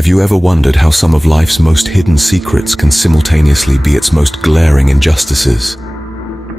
Have you ever wondered how some of life's most hidden secrets can simultaneously be its most glaring injustices?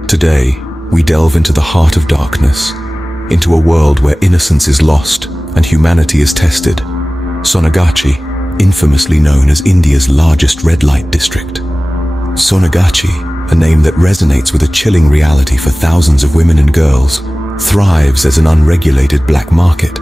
Today, we delve into the heart of darkness, into a world where innocence is lost and humanity is tested. Sonagachi, infamously known as India's largest red light district. Sonagachi, a name that resonates with a chilling reality for thousands of women and girls, thrives as an unregulated black market.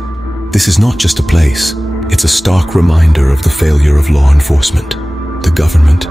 This is not just a place, it's a stark reminder of the failure of law enforcement, the government,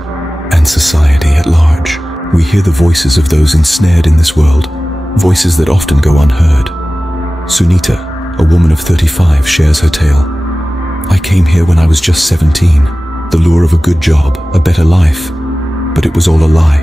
and society at large. We hear the voices of those ensnared in this world, voices that often go unheard. Sunita, a woman of 35, shares her tale. I came here when I was just 17, the lure of a good job, a better life, but it was all a lie.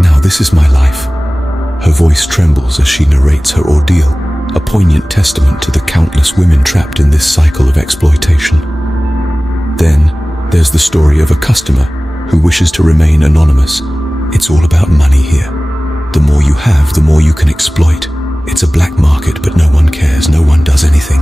Now this is my life. Her voice trembles as she narrates her ordeal a poignant testament to the countless women trapped in this cycle of exploitation. Then, there's the story of a customer who wishes to remain anonymous. It's all about money here. The more you have, the more you can exploit. It's a black market, but no one cares, no one does anything.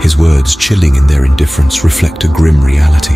His words, chilling in their indifference, reflect a grim reality.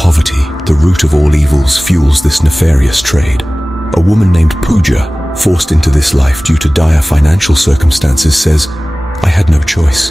Poverty, the root of all evils, fuels this nefarious trade. A woman named Pooja forced into this life due to dire financial circumstances, says, I had no choice.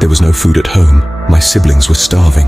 There was no food at home. My siblings were starving.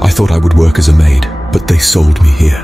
I thought I would work as a maid, but they sold me here.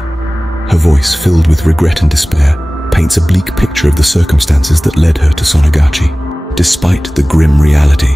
Her voice, filled with regret and despair, paints a bleak picture of the circumstances that led her to Sonagachi. Despite the grim reality,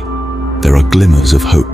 there are glimmers of hope.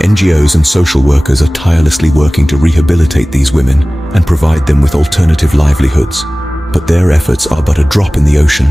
NGOs and social workers are tirelessly working to rehabilitate these women and provide them with alternative livelihoods but their efforts are but a drop in the ocean.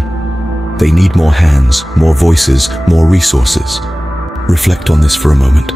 They need more hands, more voices, more resources. Reflect on this for a moment.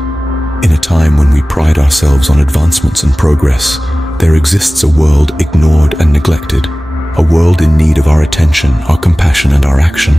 In a time when we pride ourselves on advancements and progress, there exists a world ignored and neglected, a world in need of our attention, our compassion and our action.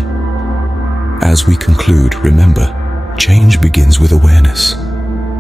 As we conclude, remember, change begins with awareness.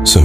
So,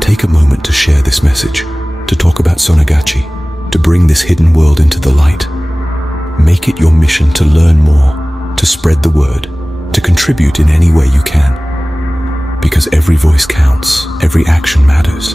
take a moment to share this message, to talk about Sonagachi, to bring this hidden world into the light. Make it your mission to learn more, to spread the word, to contribute in any way you can. Because every voice counts, every action matters.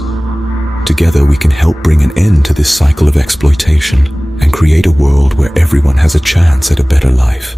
Together we can help bring an end to this cycle of exploitation and create a world where everyone has a chance at a better life.